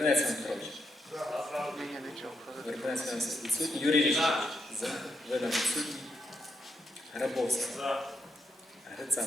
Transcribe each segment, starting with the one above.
Петрович. Вербенець Іван відсутній. Юрій Річ. За. Видан відсутній. Грабовський. Грицан.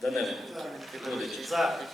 Данило. Дудич.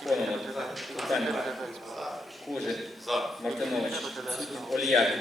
Кононов. Кутанко. Кужель. Мартинович. Оліярик.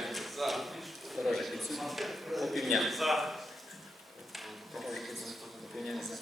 Дорожик відсутній. Попівняк. Попівняк за.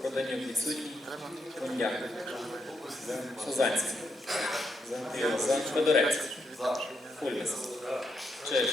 Проданюк відсутній. Кондяк. За. Федорець. Фульмес. Чеш.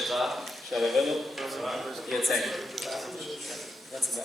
Шаловило. Яценко. 20 за.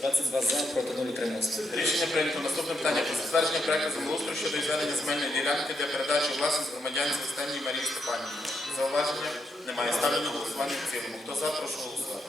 22 за, проти 0 утрималося. Рішення прийнято. Наступне питання про затвердження проекту землеустрою щодо відведення земельної ділянки для передачі у власність громадянської Стенній Марії Степанівні. Зауваження немає. Ставлю на голосування в цілому. Хто за, прошу голосувати.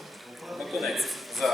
Макунець. За.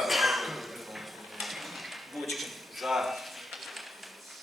Бучкин.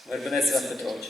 Вербенець Іван Петрович.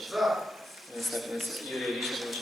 Виносить Юрій Рішевич.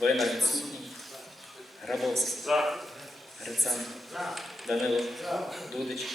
Война відсутній. Грабовський. Грицан. Данило. Дудич.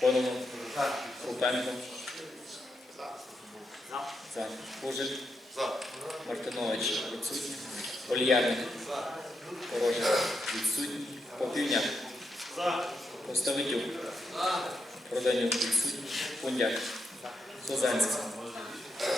Кононов. Крупенко. За. Кужель. Мартинович. Відсутній. Ольярник. Порожник. Відсутній. Попівняк. Поставитюк. Проданюк. Відсутній. Кундяк, Сузанський.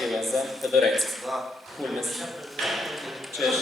Діва за. Федорець. Хульмес. Чеш.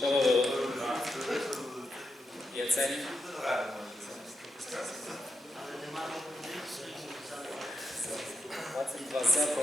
Шаловило. Яценів. Двадцять два за, проти нуль утрималися.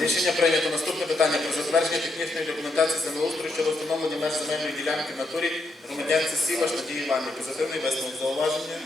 Рішення прийнято. Наступне питання про затвердження технічної документації землеустрою щодо встановлення меж земельної ділянки в натурі громадянці Сіваш Надії Іванівні. Позитивний висновок зауваження.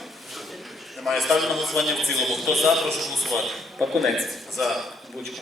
Немає. Ставлю на голосування в цілому. Хто за, прошу голосувати. Пакунець. За. Бучко.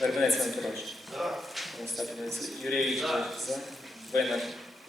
Вербенець Іван Петрович. Остапівець Юрій Вікторович. За. Винер.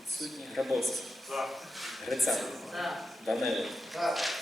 Відсутній. Грабовський. Грицан. Данило.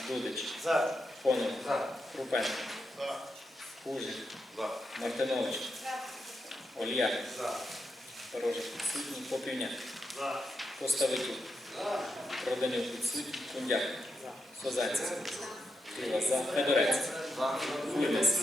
Дудич. Конов. Крупенко. Кужик. Мартинович. Ольяк. Порожик відсутній. Попівняк. Поставитюк. Проданюк відсутній. Кундяк. Созанцев. Кива за. Федорець. Фульмес.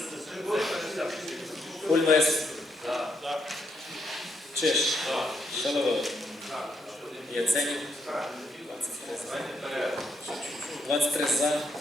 Фульмес. Чеш. Шаловило. Яценів. 23 за. Проти не утрималися.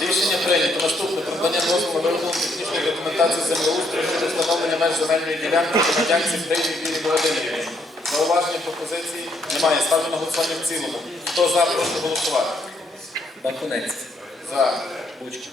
Рішення прийнято. Наступне придбання дозволу на технічної документації землеустрою щодо встановлення меж земельної ділянки громадянці Фрейзі Білі Володимирівні. Зауваження пропозиції немає. Ставлю на голосування в цілому. Хто за, прошу голосувати. Бакунець. За. Бучко.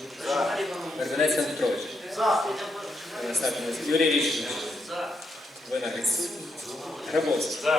Вербенець Іван Петрович. Константинович. Юрій Рішович. Вина відсутні. Грабовський.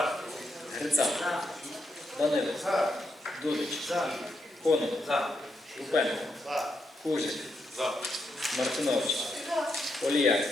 Грицан. Данило. Дудич. Конов. Лупенко. Кужик. Мартинович. Оліяк.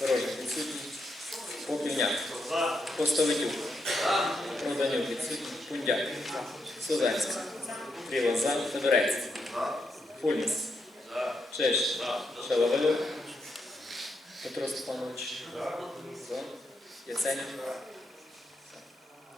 Порожник відсутній. Попільняк. Постовитюк. Проданюк відсутній. Пундяк. Сузанський. Кріва за. Федорець. Фульміс. Чеш. Шаловелюк. Петро Степанович. За. Яценів.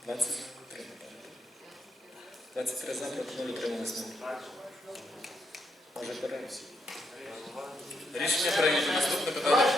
23. 23 за, проти 0 утрималися. Може переносі. Рішення прийнято. Наступне питання.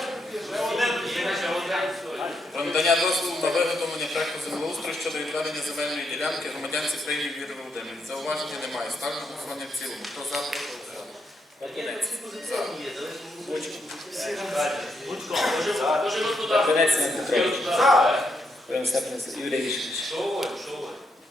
Про надання дозволу на виготовлення проекту землеустрою щодо відведення земельної ділянки громадянці Фрейзі Віри Володимирівні. Зауваження немає. Ставлю на голосування в цілому. Хто за, прошу голосувати. Бакунець.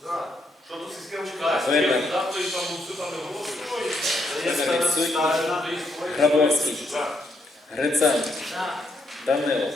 За. Бакунець Іван Петрович. Константинович. Юрій Рішович. Вина. Вина відсутні. Грабовський. Грицан. Данило.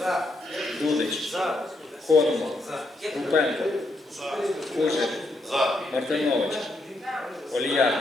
Дудич. Кононов. Рупенко. Кужик. Мартинович. Оліяк.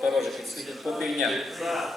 Порожик відсутній. Попільняк.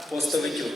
Постовитюк.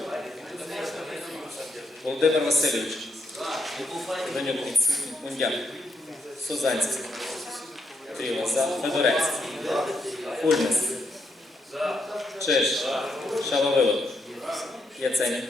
Володимир Васильович. Данюк. Мундяк. Сузанський. За. Федорець. Фульмес. Чеш. Шаловило. Яценів.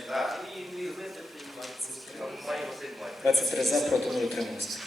23 за, проти 0 утрималися.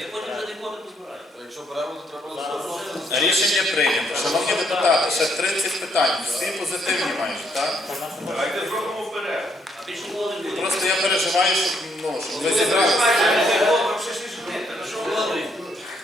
Я потім за ніколи не збираю. Якщо Якщо перерву, то треба голосувати. Рішення прийнято. Шановні депутати, ще 30 питань. Всі позитивні майже, так? Давайте зробимо перерву. Просто я переживаю, щоб, ну, щоб ви зібралися.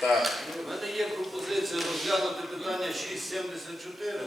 Так. У мене є пропозиція розглянути питання 674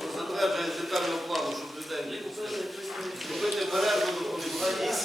про затвердження детального плану, щоб людей не пустили. Зробити перерву до понеділка.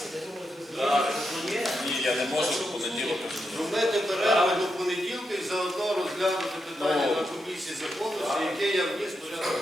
Ні, я не можу в понеділок. Зробити перерву до понеділка і заодно розглянути питання на комісії законності, яке я вніс порядок.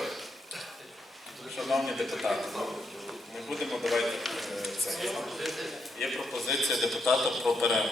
Шановні депутати, ми будемо давайте е, це. Є пропозиція депутата про перерву.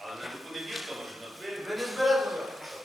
Але не до понеділка, може. Ви не зберете?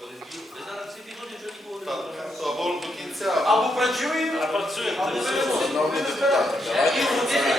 Ви зараз всі підходять, що нікого Так, Або до кінця. Або працюємо, або не Шановні депутати, давайте працюємо.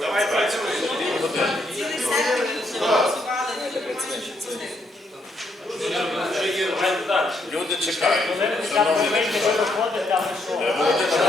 Давай працюємо. Люди чекають. Шановні депутати. Е, Володимир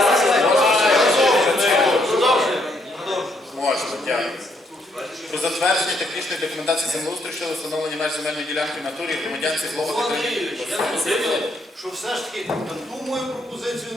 Можна, дякую. Про затвердження технічної документації землеустрою щодо встановлення меж земельної ділянки в натурі громадянці Микола Злободи. Андрійович, я не зрозумів, що все ж таки ту мою пропозицію,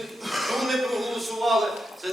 ту не проголосували. Це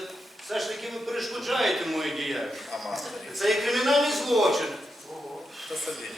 все ж таки ви перешкоджаєте мою діяльність. Це є кримінальний злочин. Мене.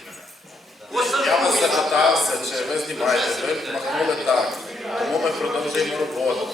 Ось за Я вас запитався, чи ви знімаєте, ви махнули так. Тому ми продовжуємо роботу.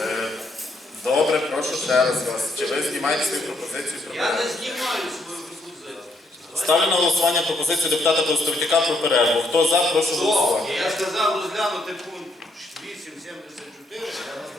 Е, Добре, прошу ще раз вас. Чи ви знімаєте свою пропозицію? Я не знімаю свою. Ставлю на голосування пропозицію депутата Простовтяка про перерву. Хто за, прошу голосувати. Я сказав розглянути пункт 8.74,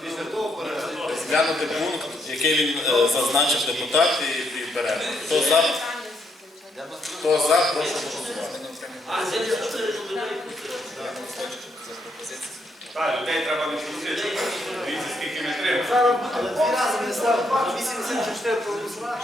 після того перерву. Зглянути пункт, який він е, зазначив депутат і, і перерву. Хто за, хто за, прошу голосувати. А 74 що ви Так, людей треба не пустити. Дивіться, скільки ми треба. Зараз буде два рази не ставити. 84 проголосувати.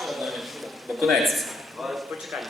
Бакунець.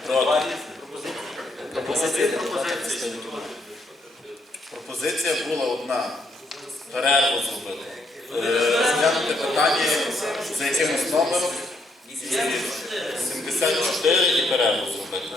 Проти. Пропозиція. Пропозиція була одна. Перерву зробити. Е, Зглянути питання за якимось номером 74 і перерву зробити.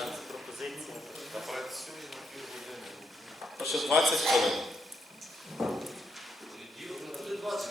То ще 20 хвилин.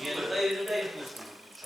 Ні, людей людей.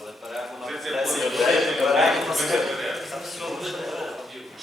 Але перерву на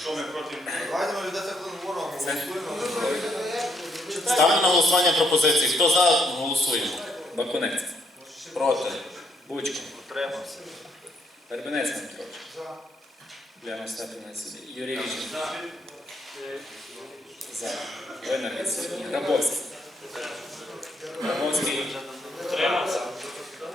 Що ми проти? Давайте ми людей так говоримо. Ставлю на голосування пропозиції. Хто за, голосуємо. Бакунець. Проти. Бучко. Вербенець Дмитро. Для Остапівна собі. Юрій Вічин. За. Винер відсутній. Грабовський. Грабовський.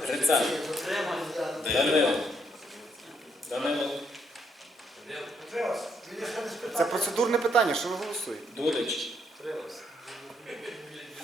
Грицак. Данило. Данило. Це процедурне питання, що ви голосуєте? Дудич.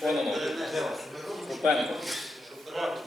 Кононов. Купенко.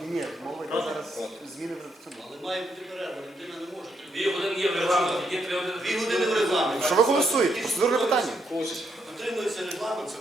Ні, мова йде зараз зміни в цьому. Але має бути перерва, людина не може. Дві години є в регламенті, є три години. Дві години в регламенті. Що ви голосуєте? Процедурне питання. Куш. Дотримується регламент, це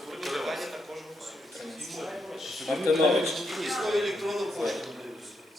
Мартинович. і свою електронну пошту.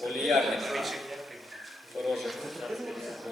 Оліярник. Порожик.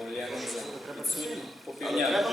Оліярник за. Відсутній. Попівняк.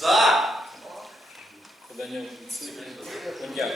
За! Відсутній. Кондяк.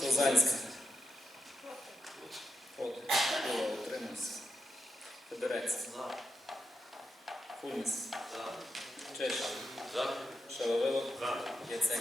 Созанська. От. Утримався. Федорець. Фуніс. Чеш. Шаловило. Яцень.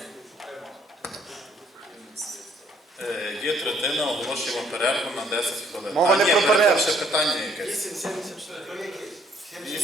Е, Є третина, оголошуємо перерву на 10 хвилин. Мова не про перерву. ще питання якесь.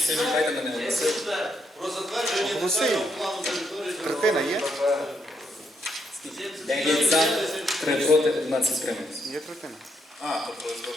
874 який? Мене голосує. Про затвердження детального плану території. Третина є? Дев'ять за, три проти, 11 стримались. Є третина. А, тобто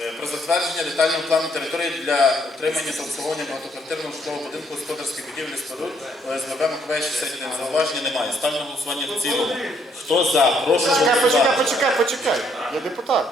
е, про затвердження детального плану території для утримання та обслуговування багатоквартирного житлового будинку господарських будівель і споруд ОСББ Маковей 61. Зауваження немає. Ставлю на голосування в цілому. Хто за? Прошу Почекай, почекай, голосувати. почекай, почекай. Я депутат.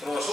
Прошу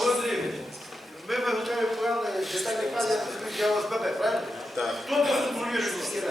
ми виготовляємо плани, детальні плани для ОСББ, правильно? Так. Хто контролює міські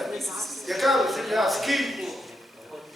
Яка земля, скільки?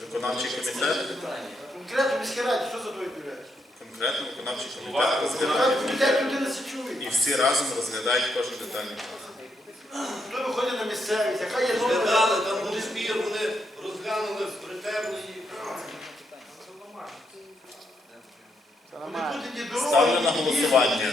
Виконавчий комітет? Конкретно міській раді, хто за той бюджет? Конкретно виконавчий комітет розглядає. Комітет люди не чоловік. І всі разом розглядають кожен детальний план. Хто виходить на місцевість, яка є норма? Розглядали, там були збір, вони розглянули в притемні. Та Ставлю на голосування.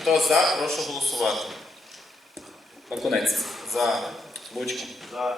Хто за, прошу голосувати. Бакунець. За. Бучко. За.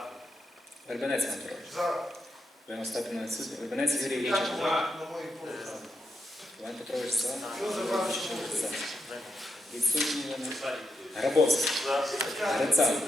Вербенець Іван За. Іван Остапівна відсутня. Вербенець. На мої поле. Іван Петрович за. Що за бабочку? Відсутні вони. Грабовський. Грицан.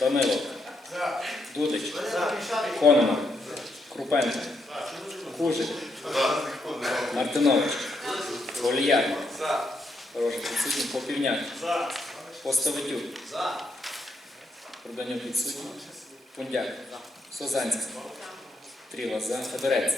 Данило. За. Дудич. За. Кононов. Крупенко. Кужик. Мартинович. Голіяр. Порожник відсутній. Попівняк. Поставитюк. Проданюк відсутній. Пундяк. Созанський. Тріла за. Федорець.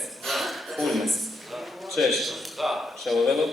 Хульмес. Чеш. Шаловилов.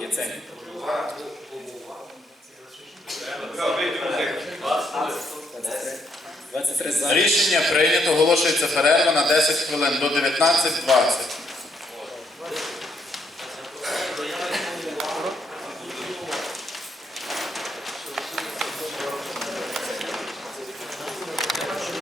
Яценко. Так, вийдемо з них. 23. 23 за. Рішення прийнято. Оголошується перерва на 10 хвилин до 19.20.